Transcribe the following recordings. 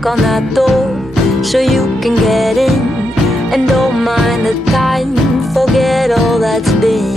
knock on that door so you can get in. And don't mind the time, forget all that's been.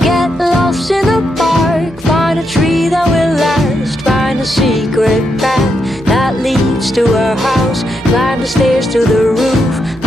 Get lost in the park, find a tree that will last, find a secret path that leads to our house, climb the stairs to the roof.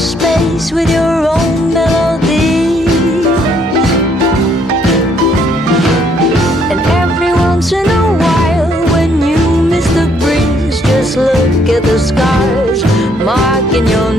Space with your own melody. And every once in a while, when you miss the breeze, just look at the scars marking your